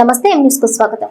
నమస్తే ఎం న్యూస్కు స్వాగతం.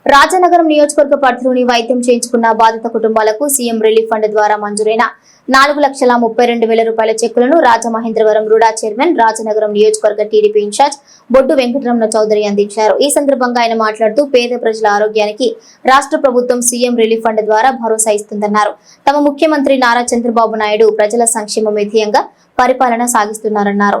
రాజనగరం నియోజకవర్గ పరిధిలోని వైద్యం చేయించుకున్న బాధిత కుటుంబాలకు సీఎం రిలీఫ్ ఫండ్ ద్వారా మంజూరైన నాలుగు లక్షల ముప్పై రెండు వేల రూపాయల చెక్కులను రాజమహేంద్రవరం రూడా చైర్మన్ రాజనగరం నియోజకవర్గ టీడీపీ ఇన్ఛార్జ్ బొడ్డు వెంకటరమణ చౌదరి అందించారు. ఈ సందర్భంగా ఆయన మాట్లాడుతూ పేద ప్రజల ఆరోగ్యానికి రాష్ట్ర ప్రభుత్వం సీఎం రిలీఫ్ ఫండ్ ద్వారా భరోసా ఇస్తుందన్నారు. తమ ముఖ్యమంత్రి నారా చంద్రబాబు నాయుడు ప్రజల సంక్షేమ విధేయంగా పరిపాలన సాగిస్తున్నారన్నారు.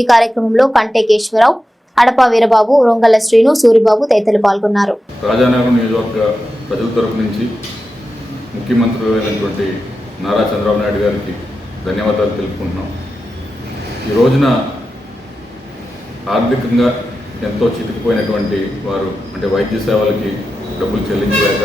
ఈ కార్యక్రమంలో కంటే కేశ్వరరావు అడప వీరబాబు రొంగల శ్రీను సూరిబాబు తదితరులు పాల్గొన్నారు. రాజానగరం నియోజకవర్గ ప్రజల తరపు నుంచి ముఖ్యమంత్రి అయినటువంటి నారా చంద్రబాబు నాయుడు గారికి ధన్యవాదాలు తెలుపుకుంటున్నాం. ఈ రోజున ఆర్థికంగా ఎంతో చితికిపోయినటువంటి వారు అంటే వైద్య సేవలకి డబ్బులు చెల్లించలేక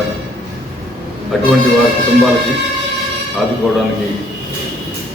అటువంటి వారి కుటుంబాలకి ఆదుకోవడానికి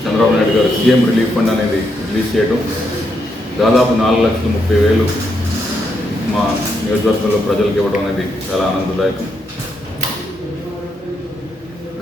Chandrababu Naidu garu CM relief fund అనేది రిలీజ్ చేయడం దాదాపు నాలుగు లక్షల ముప్పై వేలు మా నియోజకవర్గంలో ప్రజలకు ఇవ్వడం అనేది చాలా ఆనందదాయకం.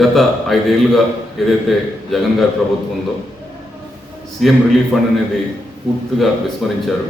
గత ఐదేళ్ళుగా ఏదైతే జగన్ గారి ప్రభుత్వం ఉందో సీఎం రిలీఫ్ ఫండ్ అనేది పూర్తిగా విస్మరించారు.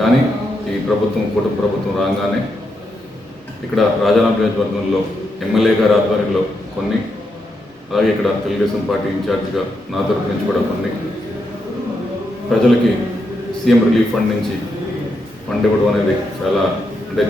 కానీ ఈ ప్రభుత్వం కుటుంబ ప్రభుత్వం రాగానే ఇక్కడ రాజారాం నియోజకవర్గంలో ఎమ్మెల్యే గారి ఆధ్వర్యంలో కొన్ని అలాగే ఇక్కడ తెలుగుదేశం పార్టీ ఇన్ఛార్జిగా నా తరపు నుంచి కూడా కొన్ని ప్రజలకి సీఎం రిలీఫ్ ఫండ్ నుంచి ఫండ్ ఇవ్వడం అనేది చాలా అంటే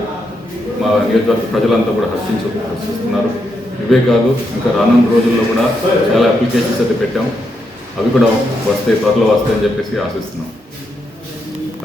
మా నియోజకవర్గ ప్రజలంతా కూడా హర్షించు హర్షిస్తున్నారు. ఇవే కాదు ఇంకా రానున్న రోజుల్లో కూడా చాలా అప్లికేషన్స్ అయితే పెట్టాం. అవి కూడా వస్తాయి త్వరలో వస్తాయని చెప్పేసి ఆశిస్తున్నాం.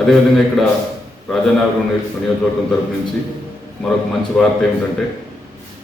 అదేవిధంగా ఇక్కడ రాజానగరం నియోజకవర్గం తరపు నుంచి మరొక మంచి వార్త ఏమిటంటే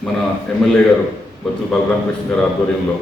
మన ఎమ్మెల్యే గారు బొత్తుల బలరామకృష్ణ గారి ఆధ్వర్యంలో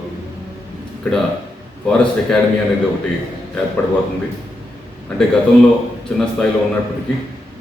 ఇక్కడ ఫారెస్ట్ అకాడమీ అనేది ఒకటి ఏర్పడబోతుంది. అంటే గతంలో చిన్న స్థాయిలో ఉన్నప్పటికీ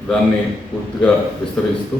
దాన్ని పూర్తిగా విస్తరిస్తూ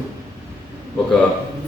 ఒక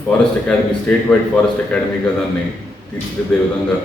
forest academy state wide forest అకాడమీగా దాన్ని తీర్చిదిద్దే విధంగా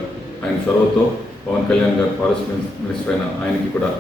ఆయన చొరవతో పవన్ కళ్యాణ్ గారు ఫారెస్ట్ మినిస్టర్ అయిన ఆయనకి కూడా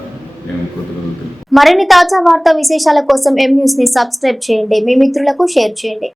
మేము కృతజ్ఞతలు మరిన్ని తాజా వార్తా విశేషాల కోసం ఎం న్యూస్ని సబ్స్క్రైబ్ చేయండి. మీ మిత్రులకు షేర్ చేయండి.